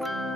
you